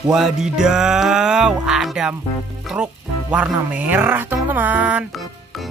Wadidaw, ada truk warna merah teman-teman.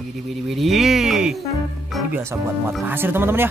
Widih, widih, widih. Ini biasa buat muat pasir teman-teman ya.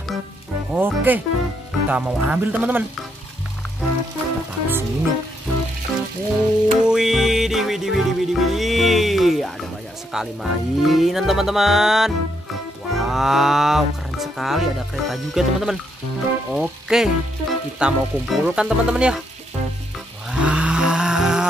Oke, kita mau ambil teman-teman. Kita taruh sini. Widih, widih, widih, widih, widih. Ada banyak sekali mainan teman-teman. Wow, keren sekali. Ada kereta juga teman-teman. Oke, kita mau kumpulkan teman-teman ya.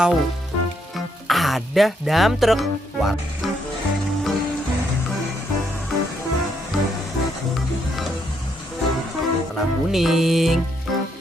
Wow, ada dam truk. Wow. Warna kuning.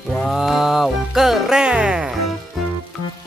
Wow, keren.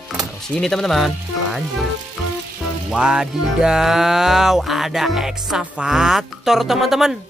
Taruh sini teman-teman. Lanjut. Wadidaw, ada eksavator teman-teman.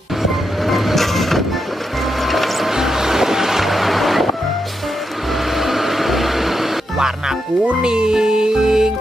Warna kuning.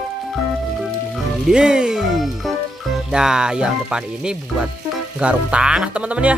Nah, yang depan ini buat garung tanah teman-teman ya.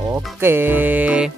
Oke.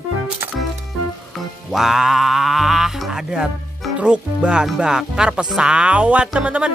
Wah, ada truk bahan bakar pesawat teman-teman.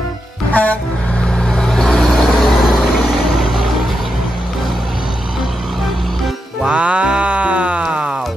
Wow,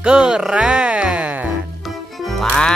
keren.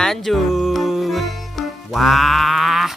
Lanjut. Wah,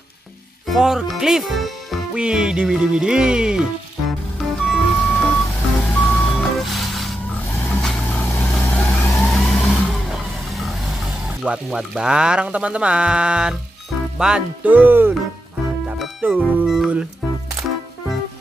forklift. Widih, widih, widih. Buat muat barang teman-teman. Mantul. Mantap betul.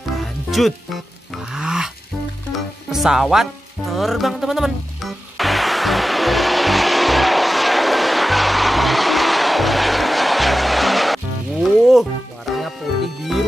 Lanjut. Wah, pesawat terbang teman-teman.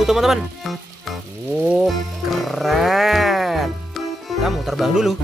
Biru teman-teman. Wuh, keren. Kita mau terbang dulu.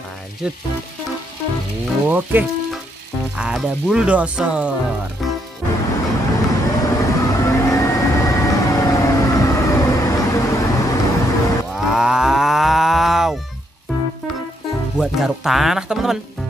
Lanjut. Oke, ada bulldozer. Wow. Buat garuk tanah, teman-teman.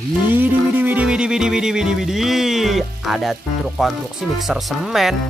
Widih, widih, widih, widih, widih, widih, widih, widih. Ada truk konstruksi mixer semen.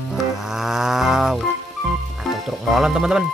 Wow. Atau truk molen, teman-teman.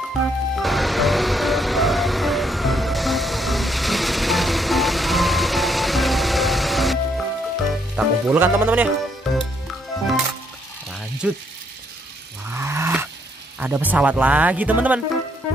Kita kumpulkan, teman-teman ya. Lanjut. Wah, ada pesawat lagi teman-teman.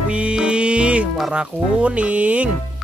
Wih, warna kuning.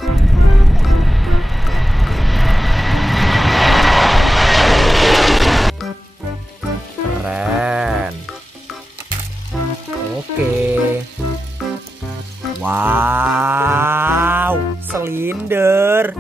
Wow, silinder.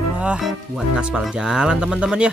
Wah, buat ngaspal jalan teman-teman ya.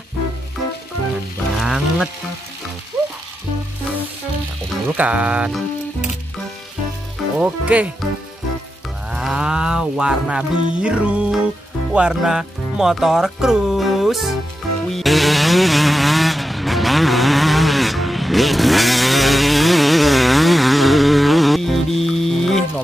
Keren banget. Kita kumpulkan. Oke. Wow, warna biru, warna motor cruise. Wih.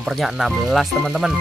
Nomornya 16 teman-teman.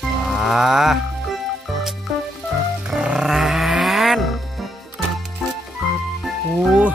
Wah, keren. Uh,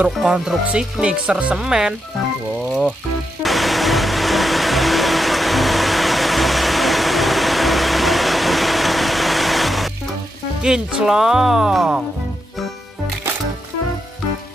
truk konstruksi mixer semen. Wow. Kinclong.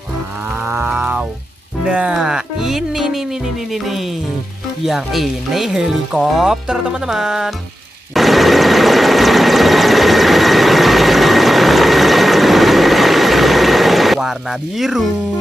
Wow. Nah, ini nih nih nih nih nih. Yang ini helikopter, teman-teman. Warna biru.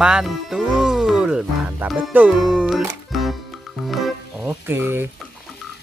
Mantul, mantap betul. Oke.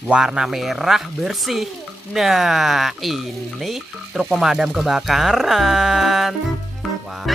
Warna merah bersih. Nah, ini truk pemadam kebakaran. Wah.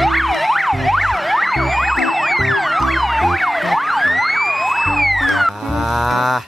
Wah.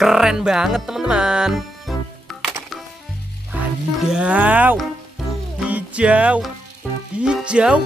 Keren banget, teman-teman. Wadidaw. Hijau. Hijau.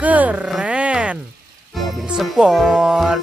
keren. Mobil sport.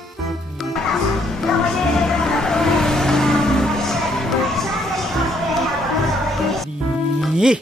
Ih,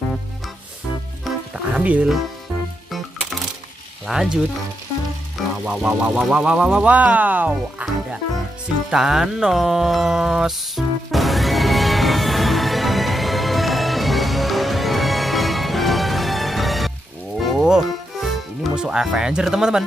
kita ambil. Lanjut. Wow, wow, wow, wow, wow, wow, wow, wow. Ada si Thanos. Oh, ini musuh Avenger teman-teman.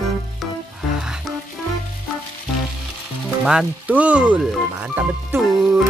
Mantul, mantap betul.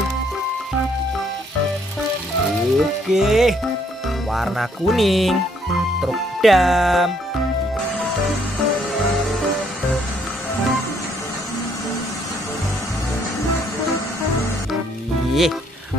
Oke, warna kuning, truk dam.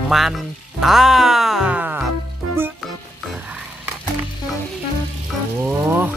Mantap. Oh.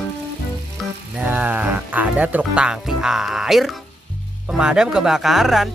Nah, ada truk tangki air pemadam kebakaran.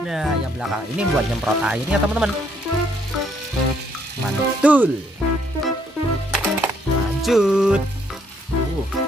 Nah, yang belakang ini buat nyemprot airnya, teman-teman. Mantul. Lanjut. Uh,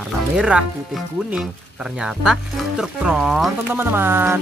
warna merah, putih, kuning. Ternyata truk tronton, teman-teman.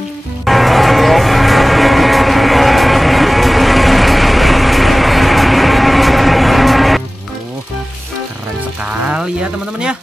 Uh, keren sekali ya teman-teman ya.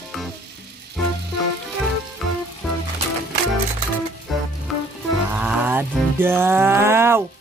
Wadidaw.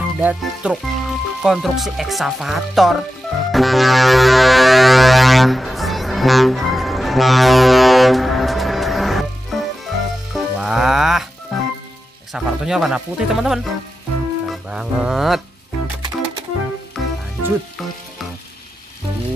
Ada truk konstruksi eksavator. Wah, eksavatornya warna putih teman-teman. Keren banget. Lanjut.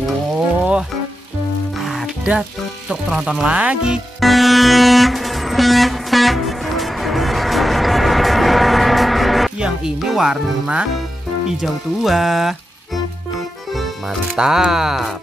Wow, ada truk tronton lagi. Yang ini warna hijau tua. Mantap.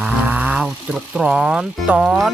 Wow, truk tronton.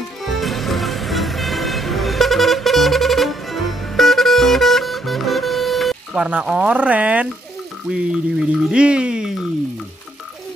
Warna oranye. Widih, widih, widih.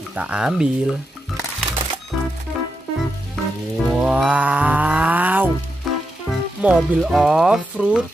Kita ambil. Wow. Mobil off-road.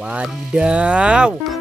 Wadidaw.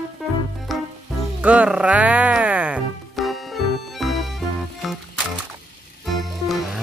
Keren.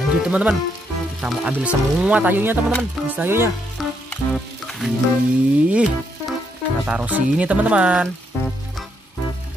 Lanjut teman-teman. Kita mau ambil semua tayunya teman-teman. Bisa tayunya. Ih, kita taruh sini teman-teman.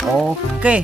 Oke,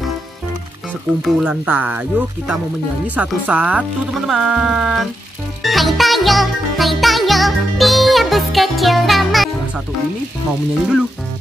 sekumpulan tayu kita mau menyanyi satu-satu teman-teman. Hai Tayo, hai Tayo, dia bus kecil ramah. Yang satu ini mau menyanyi dulu.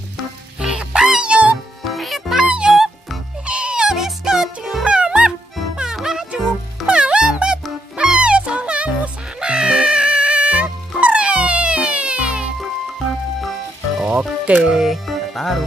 Oke, kita taruh.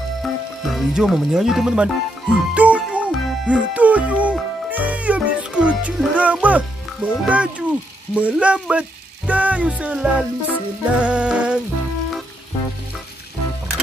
Yang hijau mau menyanyi teman-teman. Hitoyo, Hitoyo, dia bis kecil ramah. Melaju, melambat, tayo selalu senang.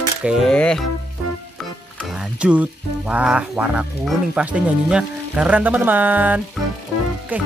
Oke, lanjut. Wah, warna kuning pasti nyanyinya keren teman-teman. Oke,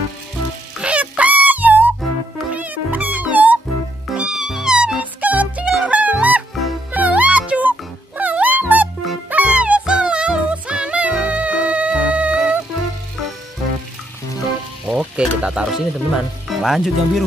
Oke, kita taruh sini teman-teman. Lanjut yang biru.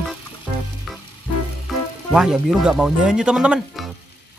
Wah, yang biru gak mau nyanyi teman-teman.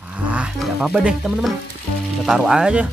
Ah, gak apa-apa deh teman-teman. Kita taruh aja.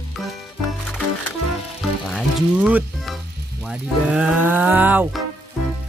Lanjut. Wadidaw.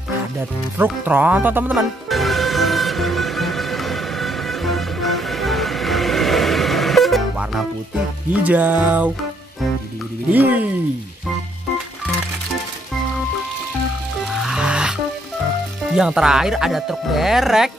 Ada truk tronton teman-teman. Warna putih, hijau. Widih. Yang terakhir ada truk derek.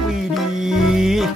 Widih,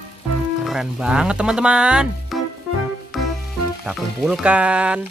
keren banget teman-teman. Kita kumpulkan.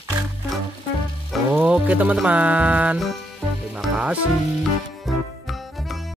Oke teman-teman. Terima kasih.